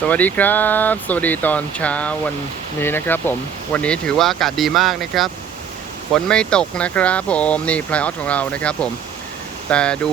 สวัสดีครับ สวัสดีตอนเช้าวันนี้นะครับผมวันนี้ถือว่าอากาศดีมากนะครับฝนไม่ตกนะครับผมนี่พลายออสของเรานะครับผมแต่ดู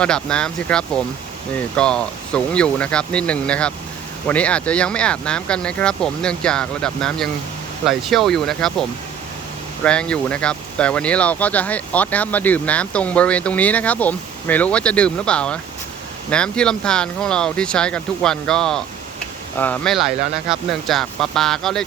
ระดับน้ำสิครับผมนี่ก็สูงอยู่นะครับนิดหนึ่งนะครับ วันนี้อาจจะยังไม่อาบน้ำกันนะครับ ผมเนื่องจากระดับน้ำยังไหลเชี่ยวอยู่นะครับ ผมแรงอยู่นะครับ แต่วันนี้เราก็จะให้ออสนะครับมาดื่มน้ำตรงบริเวณตรงนี้นะครับ ผมไม่รู้ว่าจะดื่มหรือเปล่านะน้ำที่ลำธารของเราที่ใช้กันทุกวันก็ ไม่ไหลแล้วนะครับ เนื่องจากปลาปลาก็ได้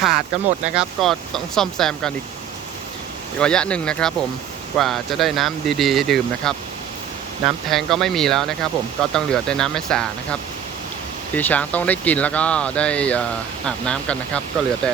ขาดกันหมดนะครับ ก็ต้องซ่อมแซมกันอีกอีกระยะหนึ่งนะครับ ผมกว่าจะได้น้ำดีๆ ดื่มนะครับ น้ำแทงก็ไม่มีแล้วนะครับ ผมก็ต้องเหลือแต่น้ำไม่สานะครับ ที่ช้างต้องได้กินแล้วก็ได้ออาบน้ำกันนะครับ ก็เหลือแต่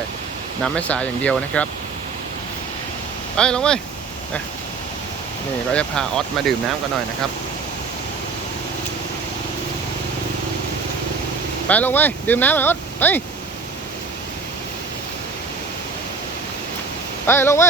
น้ำไม่สาอย่างเดียวนะครับไปลงไปนี่ก็จะพาออสมาดื่มน้ำกันหน่อยนะครับ ไปลงไปดื่มน้ำหน่อยอดไปไปลงไป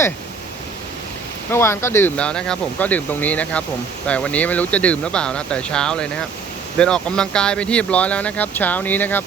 เมื่อวานก็ดื่มแล้วนะครับ ผมก็ดื่มตรงนี้นะครับ ผมแต่วันนี้ไม่รู้จะดื่มหรือเปล่านะแต่เช้าเลยนะครับเดินออกกำลังกายไปที่เรียบร้อยแล้วนะครับ เช้านี้นะครับ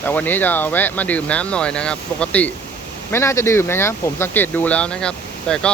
แต่วันนี้จะแวะมาดื่มน้ำหน่อยนะครับ ปกติไม่น่าจะดื่มนะครับ ผมสังเกตดูแล้วนะครับ แต่ก็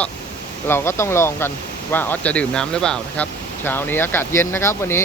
เราก็ต้องลองกันว่าออสจะดื่มน้ำหรือเปล่านะครับ เช้านี้อากาศเย็นนะครับ วันนี้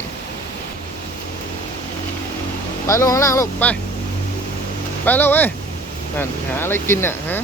ไปลงข้างล่างลูกไป ไปแล้วเว้ยนั่นหาอะไรกินน่ะฮะ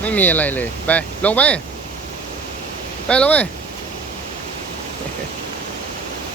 ไม่มีอะไรเลย ไป ลงไป ไปลงไป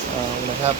เอานะครับ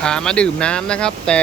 พามาดื่มน้ำนะครับ แต่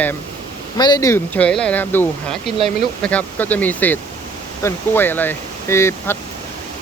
ไม่ได้ดื่มเฉยเลยนะครับ ดูหากินอะไรไม่รู้นะครับ ก็จะมีเศษต้นกล้วยอะไร ที่พัด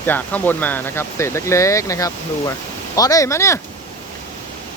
จากข้างบนมานะครับ เศษเล็ก ๆ นะครับ ดูอะอ๋อได้มาเนี่ย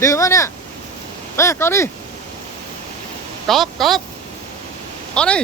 ดื่มมาเนี่ยมาก่อนดิ ก๊อกก๊อกเอาดิ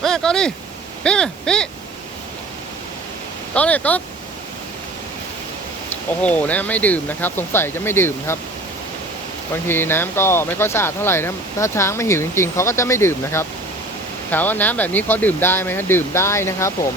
แม่ก๊อกดิพี่มาพี่ก๊อกดิก๊อกโอ้โหนะไม่ดื่มนะครับ สงสัยจะไม่ดื่มครับ บางทีน้ำก็ไม่ค่อยสะอาดเท่าไหร่นะถ้าช้างไม่หิวจริง ๆเขาก็จะไม่ดื่มนะครับถามว่าน้ำแบบนี้เขาดื่มได้ไหมครับดื่มได้นะครับ ผม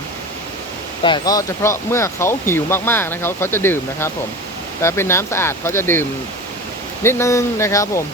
แต่ก็เฉพาะเมื่อเขาหิวมากๆนะครับเขาจะดื่มนะครับ ผม แต่เป็นน้ำสะอาดเขาจะดื่ม นิดนึงนะครับผม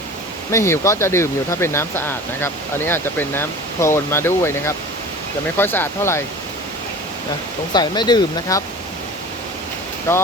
ไม่หิวก็จะดื่มอยู่ถ้าเป็นน้ำสะอาดนะครับ อันนี้อาจจะเป็นน้ำโคลนมาด้วยนะครับ จะไม่ค่อยสะอาดเท่าไหร่นะสงสัยไม่ดื่มนะครับ ก็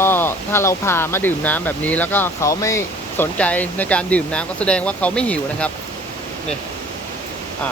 ถ้าเราพามาดื่มน้ำแบบนี้ แล้วก็เขาไม่สนใจในการดื่มน้ำก็แสดงว่าเขาไม่หิวนะครับนี่อะ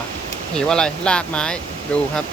หิวอะไรลากไม้ดูครับ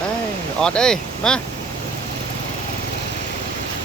เอ้ออดเอ้ยมา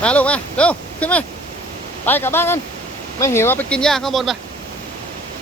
มาลูกมาเร็วขึ้นมาไปกลับบ้านกัน ไม่หิวว่าไปกินหญ้าข้างบนไป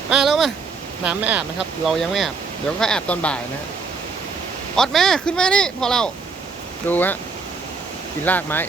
มาแล้วมาน้ำไม่อาบนะครับ เรายังไม่อาบ เดี๋ยวค่อยอาบตอนบ่ายนะออดแม่ขึ้นมานี่พอเรา ดูฮะกินรากไม้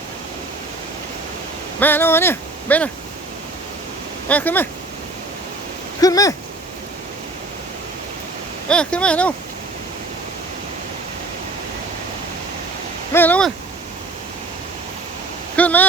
แม่แล้วมาเนี่ยเบนอะแม่ขึ้นมา ขึ้นมาแม่ขึ้นมาเร็วแม่แล้วมาขึ้นมา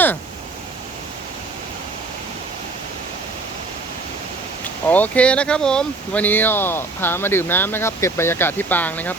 โอเคนะครับผม วันนี้ก็พามาดื่มน้ำนะครับ เก็บบรรยากาศที่ปางนะครับ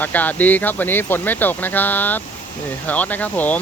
อากาศดีครับ วันนี้ฝนไม่ตกนะครับนี่ฮอตนะครับผม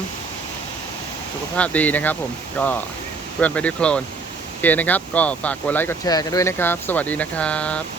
สุขภาพดีนะครับ ผมก็เพื่อนไปด้วยโคลนโอเคนะครับ ก็ฝากกดไลค์กดแชร์กันด้วยนะครับ สวัสดีนะครับ